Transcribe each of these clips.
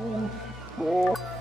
Oh.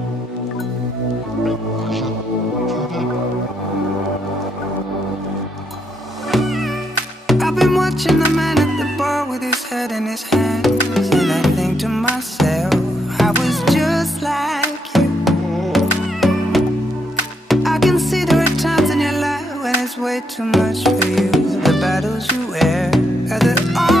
way too much for you. The battles you wear are the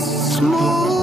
smooth.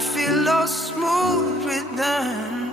feel all smooth with them.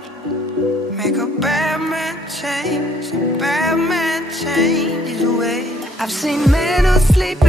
Make a bad man change, a bad man change his way. I've seen men who sleep.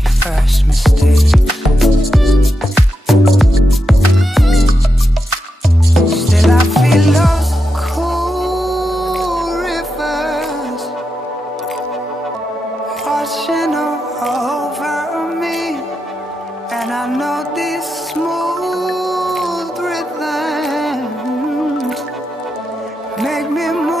make me move.